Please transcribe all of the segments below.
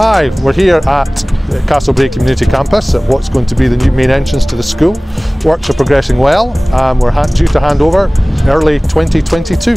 Hi, we're here at Castle Castlebrae Community Campus at what's going to be the new main entrance to the school. Works are progressing well and we're due to hand over early 2022.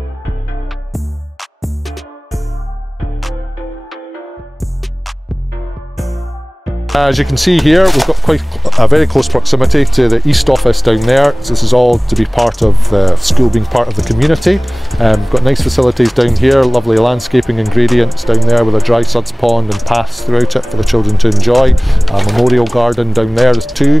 As you can see here, we've got quite a very close proximity to the East Office down there. So this is all to be part of the school being part of the community. Um, we've got nice facilities down here, lovely landscaping and gradients down there with a dry suds pond and paths throughout it for the children to enjoy. A memorial garden down there is too.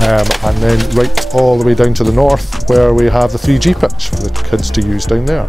Um, and then right all the way down to the north where we have the 3G pitch for the kids to use down there.